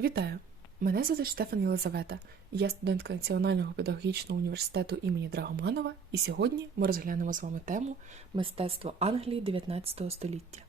Вітаю! Мене звати Штефан Єлизавета. Я студентка Національного педагогічного університету імені Драгоманова, і сьогодні ми розглянемо з вами тему Мистецтво Англії 19 століття.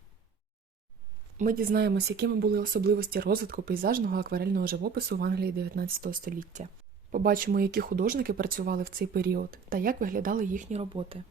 Ми дізнаємось, якими були особливості розвитку пейзажного акварельного живопису в Англії 19 століття. Побачимо, які художники працювали в цей період та як виглядали їхні роботи.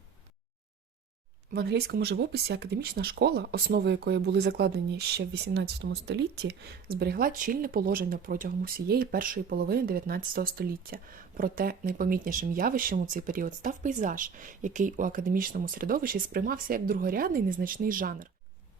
В англійському живописі академічна школа, основи якої були закладені ще в 18 столітті, зберігла чільне положення протягом усієї першої половини 19 століття. Проте найпомітнішим явищем у цей період став пейзаж, який у академічному середовищі сприймався як другорядний незначний жанр.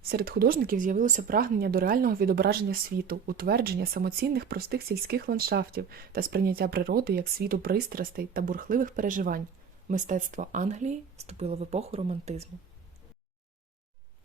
Серед художників з'явилося прагнення до реального відображення світу, утвердження самоцінних простих сільських ландшафтів та сприйняття природи як світу пристрастей та бурхливих переживань. Мистецтво Англії вступило в епоху романтизму.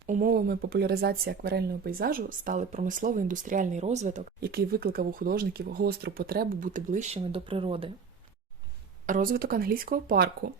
Умовами популяризації акварельного пейзажу стали промисловий індустріальний розвиток, який викликав у художників гостру потребу бути ближчими до природи. Розвиток англійського парку,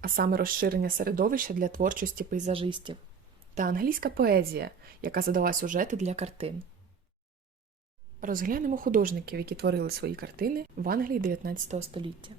а саме розширення середовища для творчості пейзажистів, та англійська поезія, яка задала сюжети для картин. Розглянемо художників, які творили свої картини в Англії 19 століття.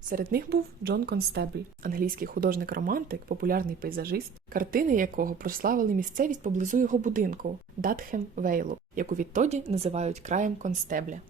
Серед них був Джон Констебль, англійський художник-романтик, популярний пейзажист, картини якого прославили місцевість поблизу його будинку Датхем Вейлу, яку відтоді називають краєм Констебля.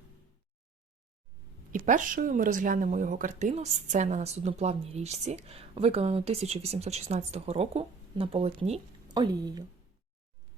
І першою ми розглянемо його картину Сцена на судноплавній річці, виконану 1816 року на полотні олією.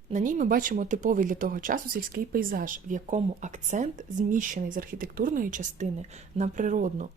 На ній ми бачимо типовий для того часу сільський пейзаж, в якому акцент зміщений з архітектурної частини на природну.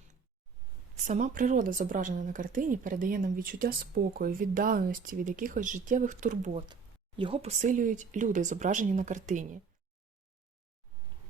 Сама природа, зображена на картині, передає нам відчуття спокою, віддаленості від якихось життєвих турбот. Його посилюють люди, зображені на картині.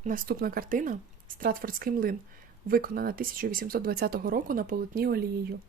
Наступна картина Стратфордський млин, виконана 1820 року на полотні олією.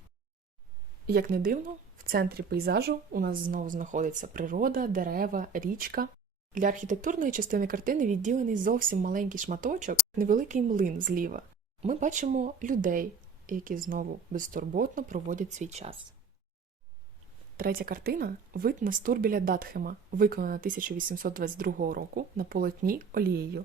Як не дивно, в центрі пейзажу у нас знову знаходиться природа, дерева, річка. Для архітектурної частини картини відділений зовсім маленький шматочок, невеликий млин зліва. Ми бачимо людей, які знову безтурботно проводять свій час. Третя картина вид на стурбіля Датхема, виконана 1822 року на полотні олією.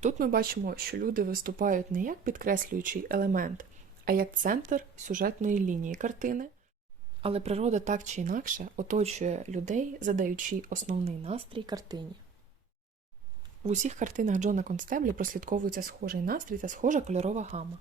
Тут ми бачимо, що люди виступають не як підкреслюючий елемент, а як центр сюжетної лінії картини, але природа так чи інакше оточує людей, задаючи основний настрій картині. В усіх картинах Джона Констебля прослідковується схожий настрій та схожа кольорова гама.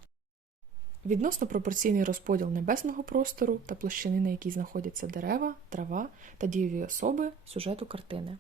Відносно пропорційний розподіл небесного простору та площини, на якій знаходяться дерева, трава та дієві особи сюжету картини.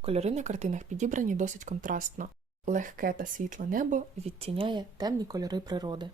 Кольори на картинах підібрані досить контрастно. Легке та світле небо відтіняє темні кольори природи.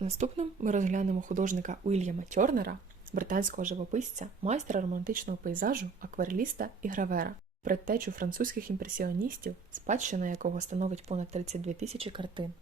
Наступним ми розглянемо художника Уільяма Тьорнера, британського живописця, майстра романтичного пейзажу, аквареліста і гравера, предтечу французьких імпресіоністів, спадщина якого становить понад 32 тисячі картин.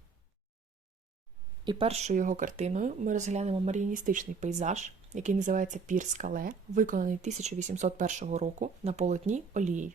І першою його картиною ми розглянемо маріоністичний пейзаж, який називається Пір Скале, виконаний 1801 року на полотні олією.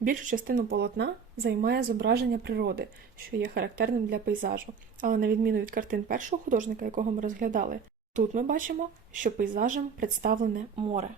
Більшу частину полотна займає зображення природи, що є характерним для пейзажу, але на відміну від картин першого художника, якого ми розглядали, тут ми бачимо, що пейзажем представлене море.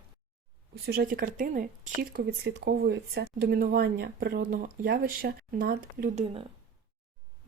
У сюжеті картини чітко відслідковується домінування природного явища над людиною.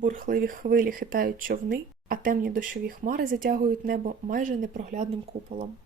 Бурхливі хвилі хитають човни, а темні дощові хмари затягують небо майже непроглядним куполом.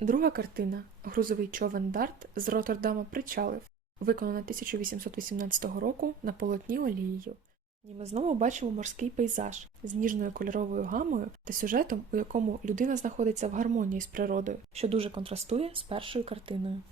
Друга картина Грузовий човен Дарт з Роттердама причалив, виконана 1818 року на полотні олією. І ми знову бачимо морський пейзаж з ніжною кольоровою гамою та сюжетом, у якому людина знаходиться в гармонії з природою, що дуже контрастує з першою картиною.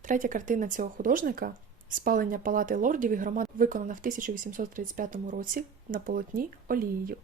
Третя картина цього художника Спалення палати лордів і громад виконана в 1835 році на полотні олією.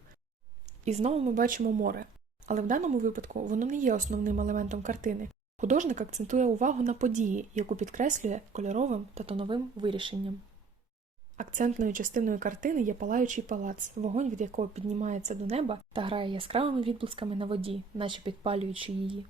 І знову ми бачимо море. Але в даному випадку воно не є основним елементом картини. Художник акцентує увагу на події, яку підкреслює кольоровим та тоновим вирішенням. Акцентною частиною картини є палаючий палац, вогонь від якого піднімається до неба та грає яскравими відблисками на воді, наче підпалюючи її.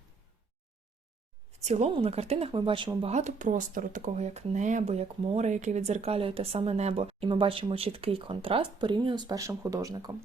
Цілому на картинах ми бачимо багато простору, такого як небо, як море, яке відзеркалює те саме небо, і ми бачимо чіткий контраст порівняно з першим художником.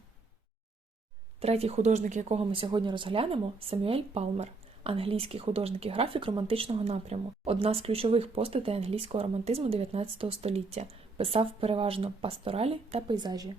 Третій художник, якого ми сьогодні розглянемо, Самюель Палмер, англійський художник і графік романтичного напряму, одна з ключових постатей англійського романтизму 19 століття, писав переважно пасторалі та пейзажі.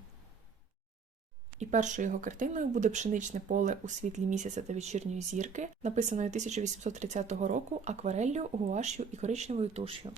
І першою його картиною буде пшеничне поле у світлі місяця та вечірньої зірки, написаної 1830 року аквареллю, гуашю і коричневою туш'ю.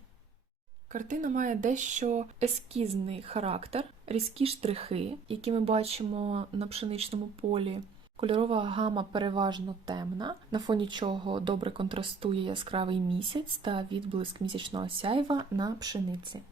Картина має дещо ескізний характер, різкі штрихи, які ми бачимо на пшеничному полі. Кольорова гама переважно темна, на фоні чого добре контрастує яскравий місяць та відблиск місячного сяйва на пшениці.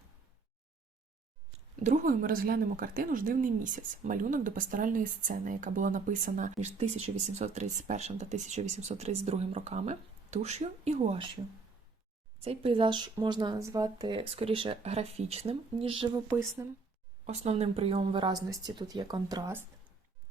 Другою ми розглянемо картину Ждивний місяць, малюнок до пасторальної сцени, яка була написана між 1831 та 1832 роками туш'ю і гуаш'ю. Цей пейзаж можна назвати скоріше графічним, ніж живописним. Основним прийомом виразності тут є контраст.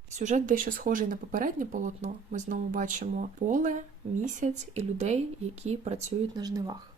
Сюжет дещо схожий на попереднє полотно. Ми знову бачимо поле, місяць і людей, які працюють на жнивах.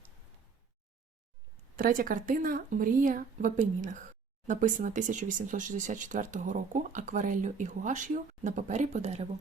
Третя картина Мрія в Апенінах. Написана 1864 року аквареллю і гуаш'ю на папері по дереву.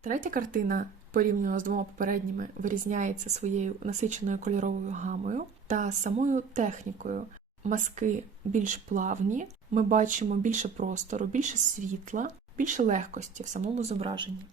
Третя картина, порівняно з двома попередніми, вирізняється своєю насиченою кольоровою гамою та самою технікою. Маски більш плавні, ми бачимо більше простору, більше світла, більше легкості в самому зображенні.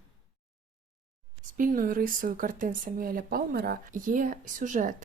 Спільною рисою картин Самюеля Палмера є сюжет.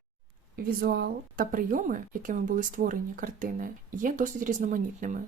Візуал та прийоми, якими були створені картини, є досить різноманітними.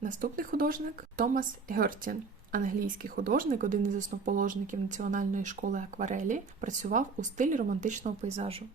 Наступний художник Томас Гертін. Англійський художник, один із основоположників Національної школи акварелі, працював у стилі романтичного пейзажу.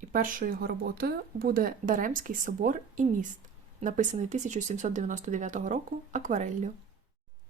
І першою його роботою буде Даремський собор і міст, написаний 1799 року аквареллю.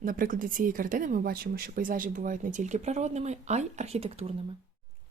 На прикладі цієї картини ми бачимо, що пейзажі бувають не тільки природними, а й архітектурними.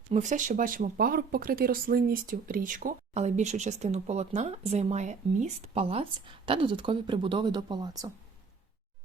Ми все ще бачимо пагорб, покритий рослинністю, річку, але більшу частину полотна займає міст, палац та додаткові прибудови до палацу.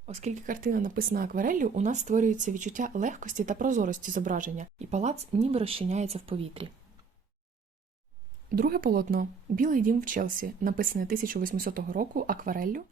Оскільки картина написана аквареллю, у нас створюється відчуття легкості та прозорості зображення, і палац ніби розчиняється в повітрі. Друге полотно Білий дім в Челсі, написане 1800 року аквареллю.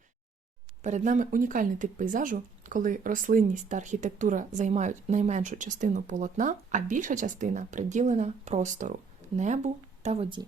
Перед нами унікальний тип пейзажу, коли рослинність та архітектура займають найменшу частину полотна, а більша частина приділена простору, небу та воді.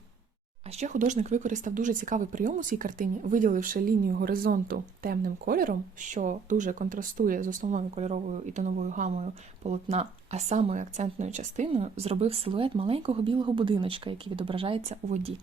А ще художник використав дуже цікавий прийом у цій картині, виділивши лінію горизонту темним кольором, що дуже контрастує з основною кольоровою і тоновою гамою полотна, а самою акцентною частиною зробив силует маленького білого будиночка, який відображається у воді.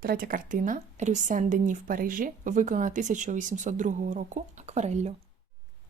Третя картина Рюсен Дені в Парижі, виконана 1802 року аквареллю.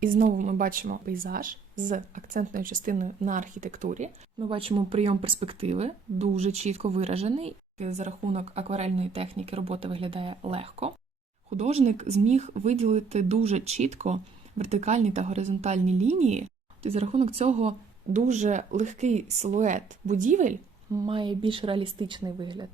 І знову ми бачимо пейзаж з акцентною частиною на архітектурі. Ми бачимо прийом перспективи, дуже чітко виражений. За рахунок акварельної техніки робота виглядає легко. Художник зміг виділити дуже чітко вертикальні та горизонтальні лінії, і за рахунок цього дуже легкий силует будівель має більш реалістичний вигляд.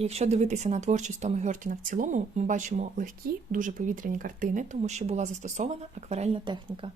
Якщо дивитися на творчість Тома Гертіна в цілому, ми бачимо легкі, дуже повітряні картини, тому що була застосована акварельна техніка.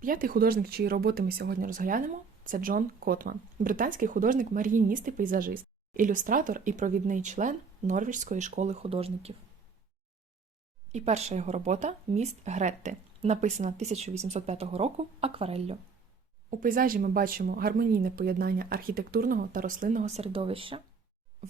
П'ятий художник, чиї роботи ми сьогодні розглянемо, це Джон Котман, британський художник мар'їніст і пейзажист, ілюстратор і провідний член Норвізької школи художників. І перша його робота Міст Гретти, написана 1805 року аквареллю. У пейзажі ми бачимо гармонійне поєднання архітектурного та рослинного середовища.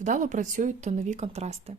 Вдало працюють тонові контрасти.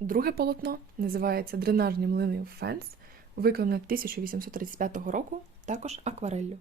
Друге полотно називається Дренажні млини в Фенс, виконане 1835 року, також аквареллю.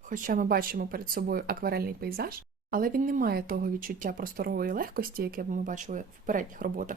Хоча ми бачимо перед собою акварельний пейзаж, але він не має того відчуття просторової легкості, яке ми бачили в передніх роботах.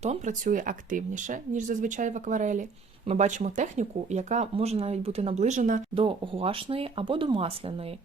Тон працює активніше, ніж зазвичай в акварелі. Ми бачимо техніку, яка може навіть бути наближена до гуашної або до масляної.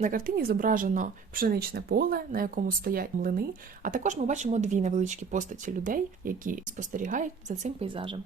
На картині зображено пшеничне поле, на якому стоять млини, а також ми бачимо дві невеличкі постаті людей, які спостерігають за цим пейзажем.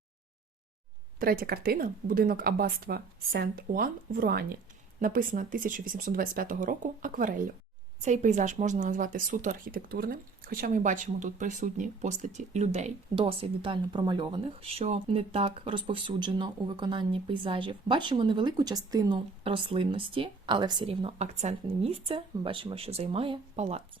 Третя картина будинок аббатства Сент Уан в Руані, написана 1825 року аквареллю. Цей пейзаж можна назвати суто архітектурним, хоча ми бачимо тут присутні постаті людей, досить детально промальованих, що не так розповсюджено у виконанні пейзажів. Бачимо невелику частину рослинності, але все рівно акцентне місце ми бачимо, що займає палац.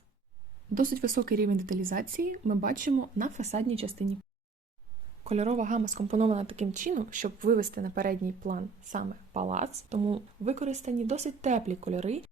Досить високий рівень деталізації ми бачимо на фасадній частині. Кольорова гама скомпонована таким чином, щоб вивести на передній план саме палац, тому використані досить теплі кольори.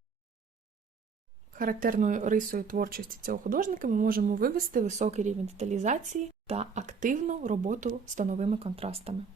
Характерною рисою творчості цього художника ми можемо вивести високий рівень деталізації та активну роботу з тоновими контрастами.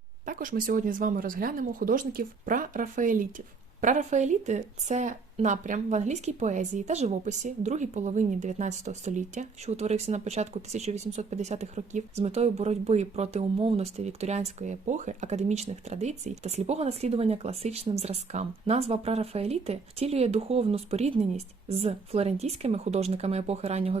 Також ми сьогодні з вами розглянемо художників прарафаелітів. Прарафаеліти це напрям в англійській поезії та живописі в другій половині 19 століття, що утворився на початку 1850-х років з метою боротьби проти умовності вікторіанської епохи, академічних традицій та сліпого наслідування класичним зразкам. Назва прарафаеліти втілює духовну спорідненість з флорентійськими художниками епохи раннього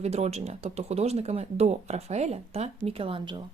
відродження, тобто художниками до Рафаеля та Мікеланджело.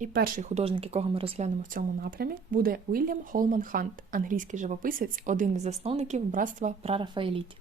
І перший художник, якого ми розглянемо в цьому напрямі, буде Уільям Холман Хант, англійський живописець, один із засновників братства прарафаелітів.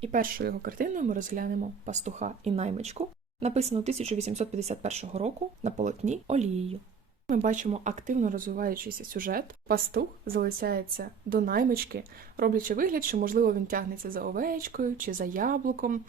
І першою його картиною ми розглянемо пастуха і наймичку, написану 1851 року на полотні олією. Ми бачимо активно розвиваючийся сюжет. Пастух залицяється до наймички, роблячи вигляд, що, можливо, він тягнеться за овечкою чи за яблуком.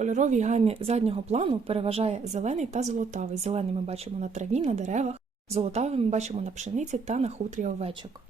Кольоровій гамі заднього плану переважає зелений та золотавий. Зелений ми бачимо на траві, на деревах, золотавий ми бачимо на пшениці та на хутрі овечок.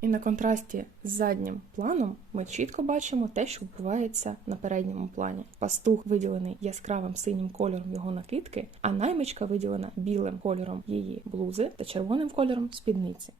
І на контрасті з заднім планом ми чітко бачимо те, що відбувається на передньому плані. Пастух виділений яскравим синім кольором його накидки, а наймичка виділена білим кольором її блузи та червоним кольором спідниці.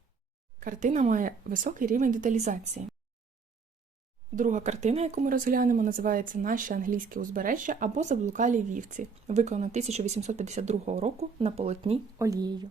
Картина має високий рівень деталізації. Друга картина, яку ми розглянемо, називається Наші англійські узбережжя або Заблукалі вівці, виконана 1852 року на полотні олією.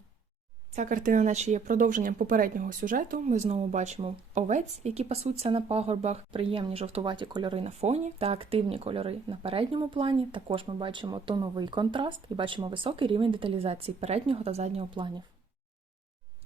Ця картина, наче є продовженням попереднього сюжету. Ми знову бачимо овець, які пасуться на пагорбах, приємні жовтуваті кольори на фоні та активні кольори на передньому плані. Також ми бачимо тоновий контраст і бачимо високий рівень деталізації переднього та заднього планів.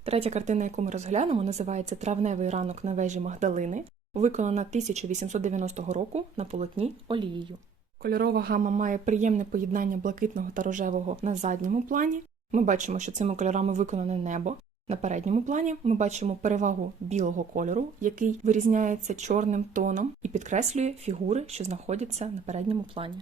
Третя картина, яку ми розглянемо, називається Травневий ранок на вежі Магдалини, виконана 1890 року на полотні олією. Кольорова гама має приємне поєднання блакитного та рожевого на задньому плані. Ми бачимо, що цими кольорами виконане небо. На передньому плані ми бачимо перевагу білого кольору, який вирізняється чорним тоном і підкреслює фігури, що знаходяться на передньому плані.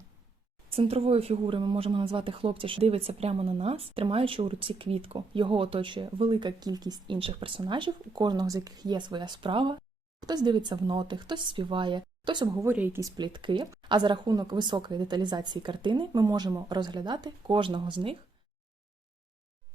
Центровою фігурою ми можемо назвати хлопця, що дивиться прямо на нас, тримаючи у руці квітку. Його оточує велика кількість інших персонажів, у кожного з яких є своя справа. Хтось дивиться в ноти, хтось співає, хтось обговорює якісь плітки. А за рахунок високої деталізації картини ми можемо розглядати кожного з них.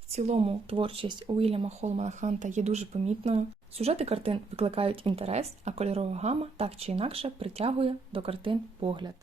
В цілому творчість Уільяма Холмана Ханта є дуже помітною. Сюжети картин викликають інтерес, а кольорова гама так чи інакше притягує до картин погляд.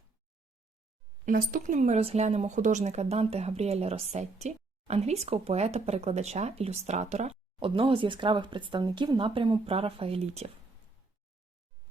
Наступним ми розглянемо художника Данте Габріеля Росетті, англійського поета, перекладача, ілюстратора, одного з яскравих представників напряму прарафаелітів.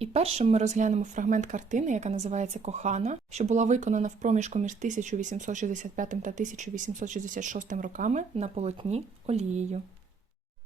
І першим ми розглянемо фрагмент картини, яка називається Кохана, що була виконана в проміжку між 1865 та 1866 роками на полотні олією.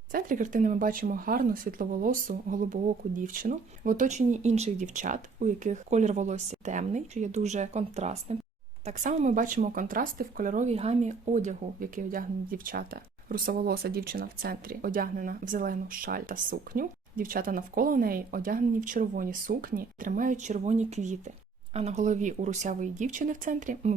В центрі картини ми бачимо гарну світловолосу голубооку дівчину в оточенні інших дівчат, у яких колір волосся темний, що є дуже контрастним. Так само ми бачимо контрасти в кольоровій гамі одягу, в який одягнені дівчата. Русоволоса дівчина в центрі одягнена в зелену шаль та сукню, Дівчата навколо неї одягнені в червоні сукні, тримають червоні квіти. А на голові у русявої дівчини в центрі ми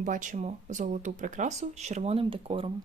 бачимо золоту прикрасу з червоним декором.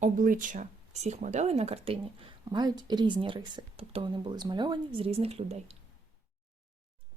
Обличчя всіх моделей на картині мають різні риси, тобто вони були змальовані з різних людей.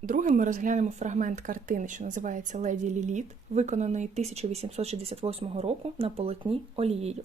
Другим ми розглянемо фрагмент картини, що називається Леді Ліліт, виконаної 1868 року на полотні олією.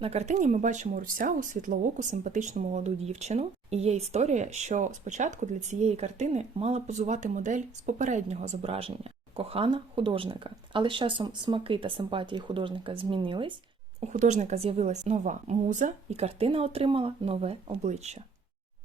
На картині ми бачимо русяву, світлооку, симпатичну молоду дівчину, і є історія, що спочатку для цієї картини мала позувати модель з попереднього зображення кохана художника. Але з часом смаки та симпатії художника змінились. У художника з'явилась нова муза, і картина отримала нове обличчя.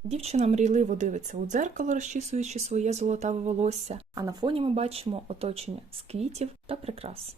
Дівчина мрійливо дивиться у дзеркало, розчісуючи своє золотаве волосся, а на фоні ми бачимо оточення з квітів та прикрас.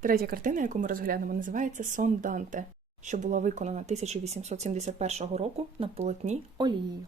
Третя картина, яку ми розглянемо, називається Сон Данте, що була виконана 1871 року на полотні олією.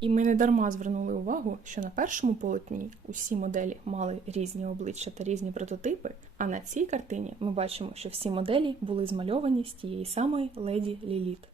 І ми не дарма звернули увагу, що на першому полотні усі моделі мали різні обличчя та різні прототипи, а на цій картині ми бачимо, що всі моделі були змальовані з тієї самої леді Ліліт.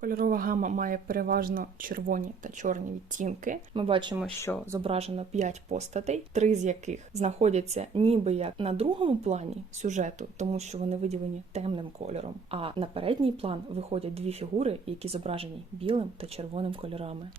Кольорова гама має переважно червоні та чорні відтінки. Ми бачимо, що зображено 5 постатей, три з яких знаходяться ніби як на другому плані сюжету, тому що вони виділені темним кольором. А на передній план виходять дві фігури, які зображені білим та червоним кольорами.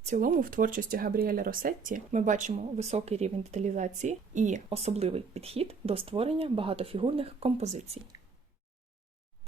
В цілому, в творчості Габріеля Росетті ми бачимо високий рівень деталізації і особливий підхід до створення багатофігурних композицій.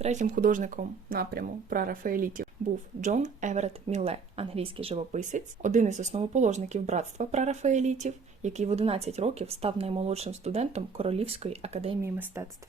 Третім художником напряму прарафаелітів був Джон Еверет Міле, англійський живописець, один із основоположників братства прарафаелітів, який в 11 років став наймолодшим студентом Королівської академії мистецтв.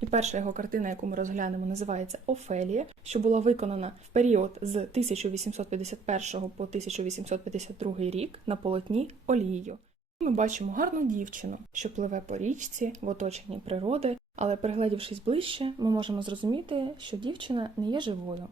І перша його картина, яку ми розглянемо, називається Офелія, що була виконана в період з 1851 по 1852 рік на полотні олією. Ми бачимо гарну дівчину, що пливе по річці в оточенні природи, але пригледівшись ближче, ми можемо зрозуміти, що дівчина не є живою.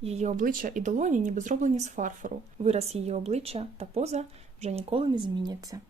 Її обличчя і долоні ніби зроблені з фарфору, вираз її обличчя та поза вже ніколи не зміняться.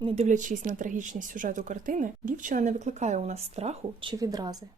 Не дивлячись на трагічність сюжету картини, дівчина не викликає у нас страху чи відрази.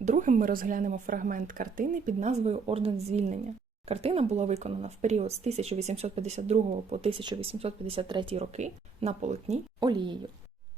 Другим ми розглянемо фрагмент картини під назвою Орден звільнення. Картина була виконана в період з 1852 по 1853 роки на полотні олією.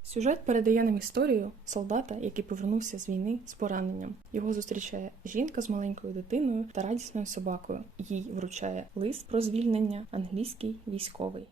Сюжет передає нам історію солдата, який повернувся з війни з пораненням. Його зустрічає жінка з маленькою дитиною та радісною собакою. Їй вручає лист про звільнення англійський військовий.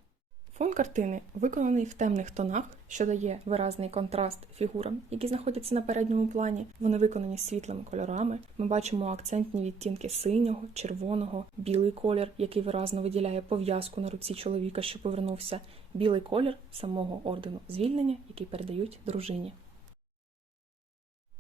Фон картини виконаний в темних тонах, що дає виразний контраст фігурам, які знаходяться на передньому плані. Вони виконані світлими кольорами. Ми бачимо акцентні відтінки синього, червоного, білий колір, який виразно виділяє пов'язку на руці чоловіка, що повернувся, білий колір самого ордену звільнення, який передають дружині.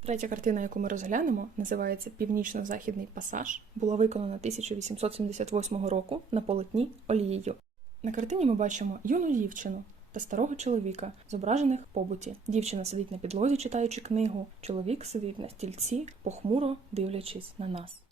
Третя картина, яку ми розглянемо, називається Північно-західний пасаж. Була виконана 1878 року на полотні олією. На картині ми бачимо юну дівчину та старого чоловіка, зображених побуті. Дівчина сидить на підлозі, читаючи книгу, чоловік сидить на стільці, похмуро дивлячись на нас.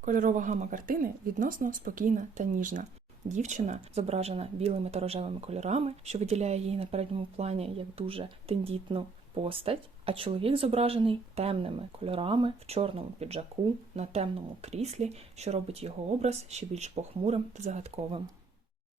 Кольорова гама картини відносно спокійна та ніжна. Дівчина зображена білими та рожевими кольорами, що виділяє її на передньому плані як дуже тендітну постать, а чоловік зображений темними кольорами в чорному піджаку на темному кріслі, що робить його образ ще більш похмурим та загадковим.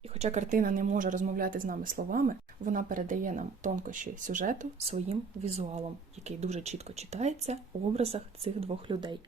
І хоча картина не може розмовляти з нами словами, вона передає нам тонкощі сюжету своїм візуалом, який дуже чітко читається у образах цих двох людей.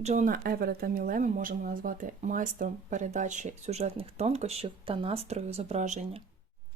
Джона Еверета Міле ми можемо назвати майстром передачі сюжетних тонкощів та настрою зображення.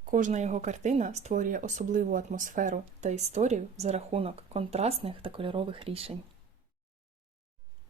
Кожна його картина створює особливу атмосферу та історію за рахунок контрастних та кольорових рішень.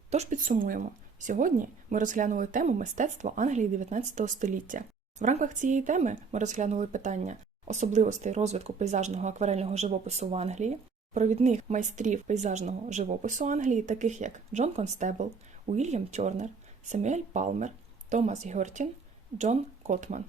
Тож підсумуємо. Сьогодні ми розглянули тему мистецтва Англії 19 століття. В рамках цієї теми ми розглянули питання особливостей розвитку пейзажного акварельного живопису в Англії, провідних майстрів пейзажного живопису Англії, таких як Джон Констебл, Уільям Тьорнер, Семюель Палмер, Томас Гьортін, Джон Котман.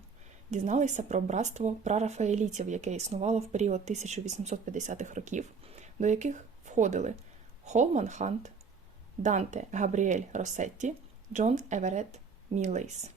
Дізналися про братство прарафаелітів, яке існувало в період 1850-х років, до яких входили Холман Хант, Данте Габріель Росетті, Джон Еверет Мілейс.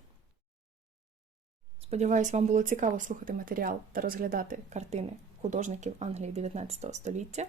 Сподіваюсь, вам було цікаво слухати матеріал та розглядати картини художників Англії 19 століття.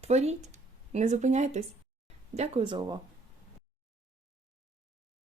Творіть, не зупиняйтесь. Дякую за увагу!